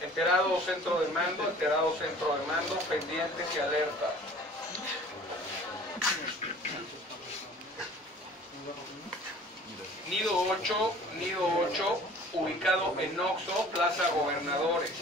Enterado centro de mando, enterado centro de mando, pendientes y alerta. Nido 8, Nido 8, ubicado en Oxo, Plaza Gobernadores.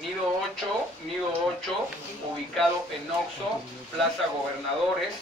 Nido 8, Nido 8, ubicado en Oxo, Plaza Gobernadores,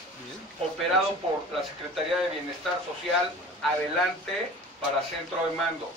operado por la Secretaría de Bienestar Social, adelante para centro de mando.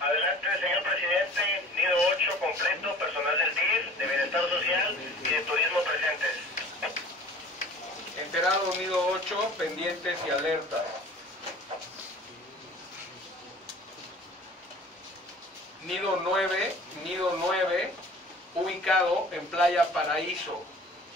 Adelante, señor presidente. Nido 8 completo, personal del DIR, de Bienestar Social y de Turismo presentes. Enterado Nido 8, pendientes y alerta. Nido 9, Nido 9, ubicado en Playa Paraíso.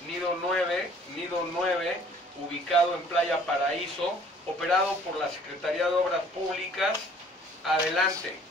Nido 9, Nido 9, ubicado en Playa Paraíso, operado por la Secretaría de Obras Públicas. Adelante.